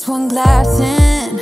Just one glass in,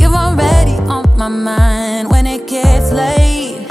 you're already on my mind. When it gets late,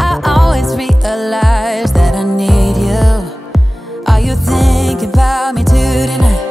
I always realize that I need you. Are you thinking about me too tonight?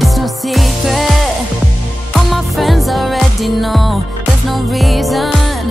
It's no secret, all my friends already know. There's no reason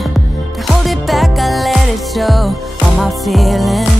to hold it back, I let it show. All my feelings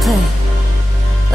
play.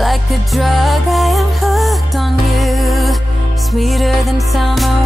Like a drug, I am hooked on you. Sweeter than summer